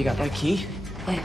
You got that key? Yeah.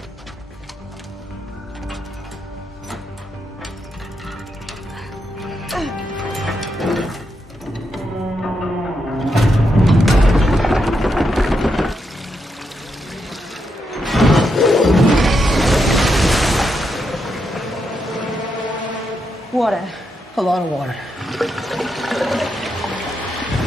Water. A lot of water.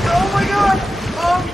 Oh my god! Um,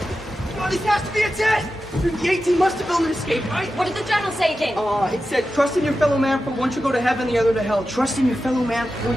oh, this has to be a test! The 18 must have built an escape, right? What did the journal say, Jane? Uh, it said, trust in your fellow man, for one should go to heaven, the other to hell. Trust in your fellow man, for...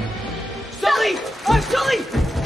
Sully! Oh, Sully!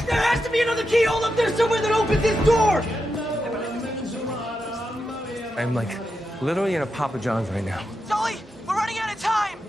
There has to be another keyhole up there somewhere that opens this door! I'm like literally in a Papa John's right now. Sully! We're running out of time!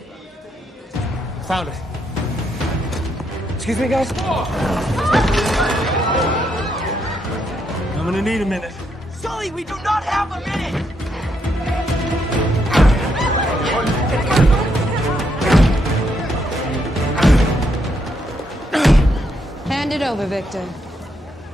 Found it. Excuse me, guys. I'm gonna need a minute. Sully, we do not have a minute! Hand it over, Victor.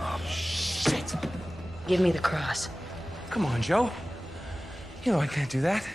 Oh, Shit! Give me the cross. Come on, Jo. You know I can't do that.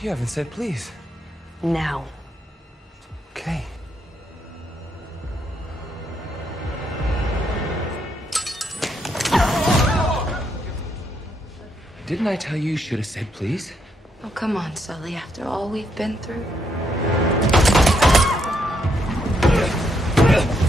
You haven't said please. Now. Okay. Didn't I tell you you should have said please? Oh, come on, Sully. After all we've been through.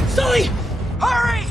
Sully! Hurry!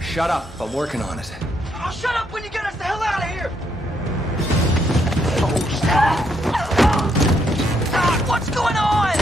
Shut up. I'm working on it. Oh, shut up when you get us the hell out of here! Ah, what's going on?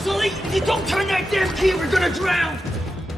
Sully, if you don't turn that damn key, we're gonna drown!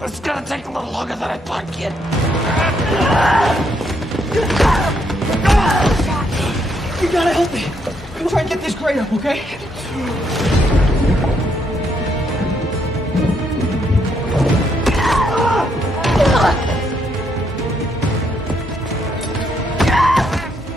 It's gonna take a little longer than I thought, kid. Get this grate up, okay?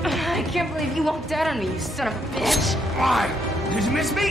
I can't believe you walked out on me, you son of a bitch. Why? Did you miss me?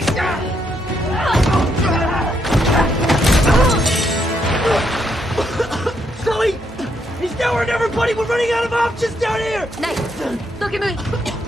Sully! He's devouring everybody! We're running out of options down here! Nice. Look at me.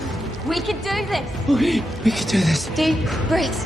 We can do this. Okay, we can do this. Deep breaths.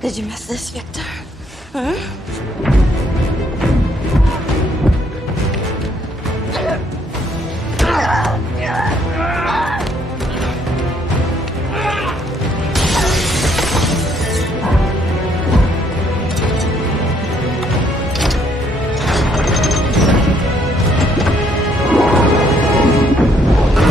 Did you miss this, Victor? Huh?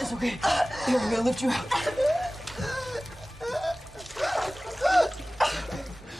It's okay. Here, I'm gonna lift you out.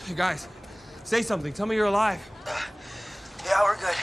You guys, say something. Tell me you're alive. Yeah, we're good.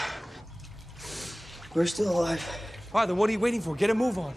We're still alive. All right, then what are you waiting for? Get a move on.